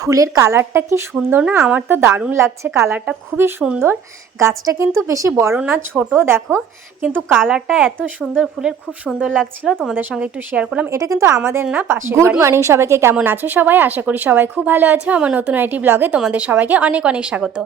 ফুলের কালারটা কি সুন্দর না? আমার তো দারুণ লাগছে কালারটা খুবই সুন্দর। গাছটা কিন্তু বেশি বড় না ছোট দেখো। কিন্তু কালারটা এত সুন্দর ফুলের খুব সুন্দর লাগছিল। তোমাদের সঙ্গে একটু শেয়ার করলাম। এটা কিন্তু আমাদের না পাশে গুড মর্নিং সবাইকে কেমন আছো সবাই? আশা করি সবাই খুব ভালো আছো। আমার নতুন আইটি ব্লগে তোমাদের সবাইকে অনেক অনেক স্বাগত।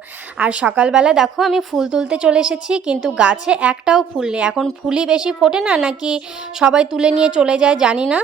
আর সকালবেলা দেখো আমি ফুল তুলতে চলে এসেছি কিন্তু গাছে একটাও ফুল নেই। এখন ফুলই বেশি ফোটে না নাকি সবাই তুলে নিয়ে চলে যায় জানি না।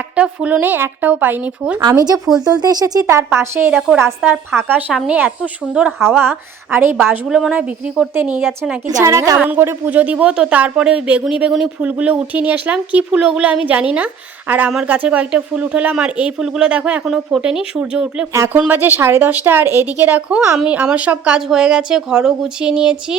একটা ফুলও নেই একটাও পাইনি ফুল। আমি যে ফুল তুলতে এসেছি তার পাশে এই দেখো রাস্তার ফাঁকা সামনে এত সুন্দর হাওয়া আর এই বাঁশগুলো মনে হয় বিক্রি করতে নিয়ে যাচ্ছে নাকি ছাড়া কেমন করে পুজো দিব? তো তারপরে ওই বেগুনি বেগুনি ফুলগুলো উঠিয়ে নিয়ে আসলাম। কি ফুল ওগুলো আমি জানি না। আর আমার গাছের কয়েকটা ফুল উঠালাম। আর এই ফুলগুলো দেখো এখনও ফোটেনি সূর্য উঠলে এখন বাজে সাড়ে দশটা। আর এদিকে দেখো আমি আমার সব কাজ হয়ে গেছে ঘরও গুছিয়ে নিয়েছি।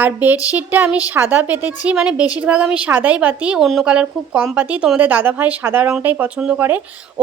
আর বেডশিটটা আমি সাদা পেতেছি মানে বেশিরভাগ আমি সাদাই পাতি অন্য কালার খুব কম পাতি। তোমাদের দাদা ভাই সাদা রঙটাই পছন্দ করে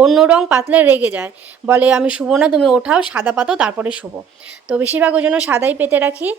অন্য রং পাতলে রেগে যায়। বলে আমি না তুমি ওঠাও, সাদা পাতো, তারপরে শুবো। তো বেশিরভাগ ওই জন্য সাদাই পেতে রাখি।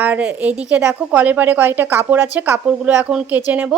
আর এদিকে দেখো, কলের পারে কয়েকটা কাপড় আছে, কাপড়গুলো এখন কেচে নেব।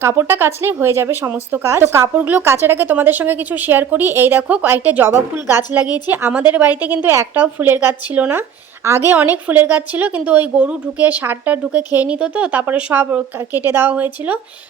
কাপড়টা কাচলেই হয়ে যাবে সমস্ত কাজ। তো কাপড়গুলো কাচার আগে তোমাদের সঙ্গে কিছু শেয়ার করি। এই দেখো, কয়েকটা জবা ফুল গাছ লাগিয়েছি। আমাদের বাড়িতে কিন্তু একটাও ফুলের গাছ ছিল না। আগে অনেক ফুলের গাছ ছিল কিন্তু ওই গরু ঢুকে সারটা ঢুকে খেয়ে নিত তো তারপরে সব কেটে দেওয়া হয়েছিল।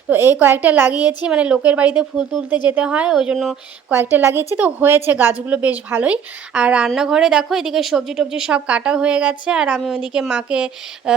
তো এই কয়েকটা লাগিয়েছি মানে লোকের বাড়িতে ফুল তুলতে যেতে হয় ওই জন্য কয়েকটা লাগিয়েছি। তো হয়েছে গাছগুলো বেশ ভালোই। আর রান্নাঘরে দেখো এদিকে সবজি টবজি সব কাটা হয়ে গেছে আর আমি ওইদিকে মাকে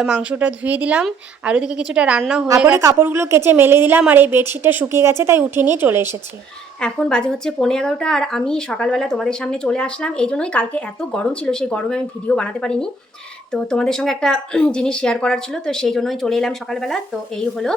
মাংসটা ধুয়ে দিলাম। আর ওইদিকে কিছুটা রান্না হয়ে তারপরে কাপড়গুলো কেচে মেলে দিলাম আর এই বেডশিটটা শুকিয়ে গেছে তাই উঠিয়ে নিয়ে চলে এসেছি। এখন বাজে হচ্ছে পনেরো এগারোটা আর আমি সকালবেলা তোমাদের সামনে চলে আসলাম। এই জন্যই কালকে এত গরম ছিল, সেই গরমে আমি ভিডিও বানাতে পারিনি। তো তোমাদের সঙ্গে একটা জিনিস শেয়ার করার ছিল, তো সেই জন্যই চলে এলাম সকালবেলা। তো এই হলো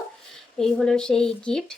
এই হলো সেই গিফট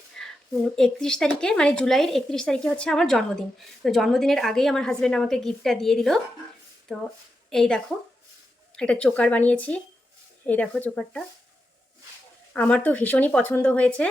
একত্রিশ তারিখে মানে জুলাইয়ের একত্রিশ তারিখে হচ্ছে আমার জন্মদিন। তো জন্মদিনের আগেই আমার হাজব্যান্ড আমাকে গিফটটা দিয়ে দিল। তো এই দেখো, একটা চোকার বানিয়েছি। এই দেখো চোকারটা। আমার তো ভীষণই পছন্দ হয়েছে।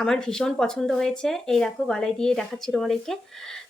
আমার ভীষণ পছন্দ হয়েছে। এই দেখো, গলায় দিয়ে দেখাচ্ছি তোমাদেরকে।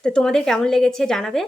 তো তোমাদের কেমন লেগেছে জানাবে?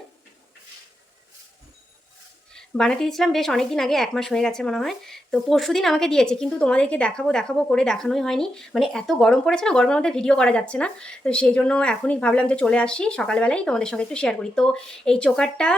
বানাতে দিয়েছিলাম বেশ অনেকদিন আগে, এক মাস হয়ে গেছে মনে হয়। তো পরশু দিন আমাকে দিয়েছে, কিন্তু তোমাদেরকে দেখাবো দেখাবো করে দেখানোই হয়নি। মানে এত গরম পড়েছে না, গরমের মধ্যে ভিডিও করা যাচ্ছে না। তো সেই জন্য এখনই ভাবলাম যে চলে আসি, সকালবেলায় তোমাদের সঙ্গে একটু শেয়ার করি। তো এই চোকারটা,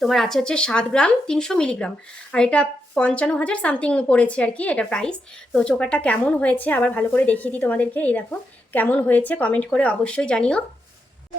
তোমার আছে হচ্ছে সাত গ্রাম, তিনশো মিলিগ্রাম। আর এটা পঞ্চান্ন হাজার সামথিং পড়েছে আর কি এটা প্রাইস তো চোকারটা কেমন হয়েছে? আবার ভালো করে দেখিয়ে দিই তোমাদেরকে। এই দেখো, কেমন হয়েছে? কমেন্ট করে অবশ্যই জানিও।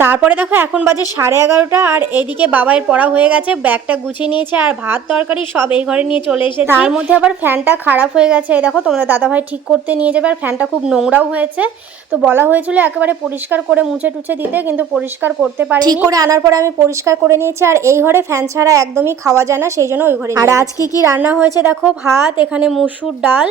তারপরে দেখো এখন বাজে সাড়ে এগারোটা আর এদিকে বাবাইয়ের পড়া হয়ে গেছে ব্যাগটা গুছিয়ে নিয়েছে আর ভাত তরকারি সব এই ঘরে নিয়ে চলে এসেছে। তার মধ্যে আবার ফ্যানটা খারাপ হয়ে গেছে দেখো তোমাদের দাদাভাই ঠিক করতে নিয়ে যাবে আর ফ্যানটা খুব নোংরাও হয়েছে। তো বলা হয়েছিল একেবারে পরিষ্কার করে মুছে টুছে দিতে কিন্তু পরিষ্কার করতে পারি ঠিক করে আনার পরে আমি পরিষ্কার করে নিয়েছি আর এই ঘরে ফ্যান ছাড়া একদমই খাওয়া যায় না সেই জন্য ওই ঘরে আর আজকে কি রান্না হয়েছে দেখো? ভাত এখানে মুসুর ডাল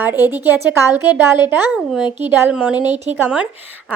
আর এদিকে আছে কালকের ডাল এটা কি ডাল মনে নেই ঠিক আমার।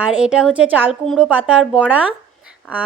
আর এটা হচ্ছে চাল কুমড়ো পাতার বড়া,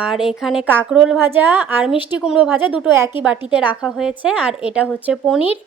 আর এখানে কাঁকরোল ভাজা আর মিষ্টি কুমড়ো ভাজা দুটো একই বাটিতে রাখা হয়েছে। আর এটা হচ্ছে পনির,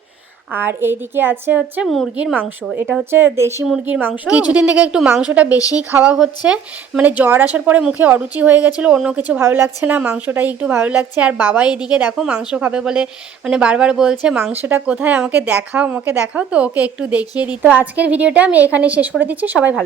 আর এইদিকে আছে হচ্ছে মুরগির মাংস। এটা হচ্ছে দেশি মুরগির মাংস। কিছুদিন থেকে একটু মাংসটা বেশিই খাওয়া হচ্ছে। মানে জ্বর আসার পরে মুখে অরুচি হয়ে গেছিল, অন্য কিছু ভালো লাগছে না, মাংসটাই একটু ভালো লাগছে। আর বাবা এদিকে দেখো মাংস খাবে বলে মানে বারবার বলছে, মাংসটা কোথায়? আমাকে দেখাও আমাকে দেখাও। তো ওকে একটু দেখিয়ে দিই। তো আজকের ভিডিওটা আমি এখানে শেষ করে দিচ্ছি। সবাই ভালো